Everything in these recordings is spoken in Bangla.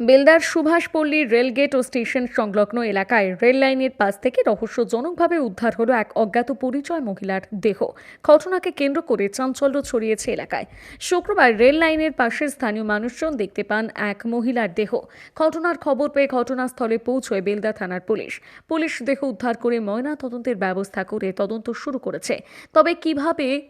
বেলদার সুভাষপল্লীর রেলগেট ও স্টেশন সংলগ্ন এলাকায় রেল লাইনের পাশ থেকে রহস্যজনকভাবে উদ্ধার হলো এক অজ্ঞাত পরিচয় মহিলার দেহ। ঘটনাকে কেন্দ্র করে চাঞ্চল্য ছড়িয়েছে এলাকায়। শুক্রবার রেল লাইনের পাশে স্থানীয় মানুষজন দেখতে পান এক মহিলার দেহ। ঘটনার খবর পেয়ে ঘটনাস্থলে পৌঁছয় বেলদা থানার পুলিশ। পুলিশ দেহ উদ্ধার করে ময়না তদন্তের ব্যবস্থা করে তদন্ত শুরু করেছে। তবে কীভাবে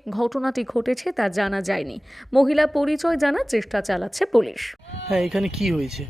ঘটনাটি ঘটেছে তা জানা যায়নি। মহিলা পরিচয় জানার চেষ্টা চালাচ্ছে পুলিশ। হ্যাঁ এখানে কি হয়েছে?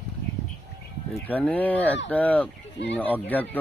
এখানে একটা অজ্ঞাত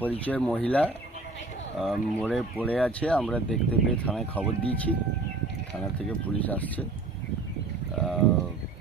পরিচয় মহিলা মরে পড়ে আছে। আমরা দেখতে পেয়ে থানায় খবর দিয়েছি। থানা থেকে পুলিশ আসছে।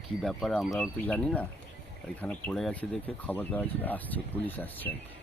কি ব্যাপার আমরাও তো জানি না। এখানে পড়ে আছে দেখে খবর দেওয়া ছিল আসছে পুলিশ আসছে আর কি।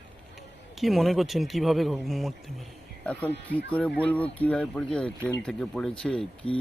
কি মনে করছেন কীভাবে মরতে পারে? এখন কি করে বলব কীভাবে পড়েছে ট্রেন থেকে পড়েছে কি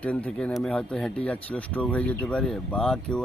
ট্রেন থেকে নেমে হয়তো হেঁটে যাচ্ছিল স্ট্রোক হয়ে যেতে পারে বা কেউ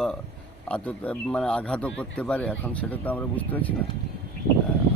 আত মানে আঘাতও করতে পারে। এখন সেটা তো আমরা বুঝতে পারছি না।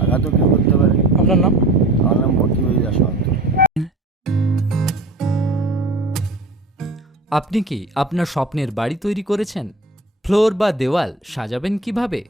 আঘাতও কেউ করতে পারে। আপনার নাম? আমার নাম ভর্তিবাহী দাস মাহাতো। আপনি কি আপনার স্বপ্নের বাড়ি তৈরি করেছেন? ফ্লোর বা দেওয়াল সাজাবেন কীভাবে?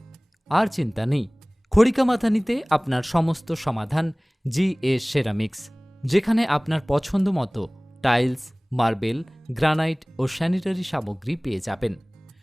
আর চিন্তা নেই। খড়িকা মাথানিতে আপনার সমস্ত সমাধান জি এ সেরামিক্স যেখানে আপনার পছন্দ মতো টাইলস মার্বেল, গ্রানাইট ও স্যানিটারি সামগ্রী পেয়ে যাবেন।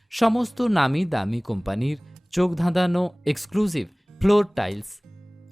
সমস্ত নামি দামি কোম্পানির চোখ ধাঁধানো exclusive floor tiles,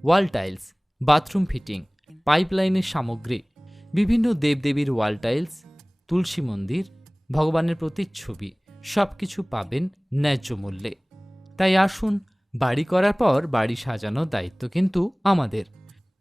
wall tiles, bathroom fitting, পাইপলাইনের সামগ্রী, বিভিন্ন দেবদেবীর ওয়াল টাইলস, তুলসী মন্দির, ভগবানের প্রতিচ্ছবি সব কিছু পাবেন ন্যায্য মূল্যে। তাই আসুন, বাড়ি করার পর বাড়ি সাজানোর দায়িত্ব কিন্তু আমাদের।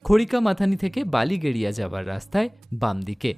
খড়িকা মাথানি থেকে বালি বালিগেড়িয়া যাবার রাস্তায় বাম দিকে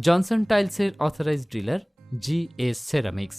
জনসন টাইলসের authorised dealer G S ceramics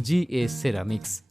G S ceramics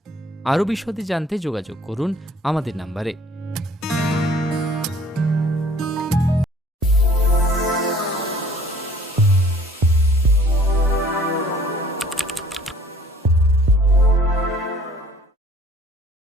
আরও বিশদে জানতে যোগাযোগ করুন আমাদের নাম্বারে।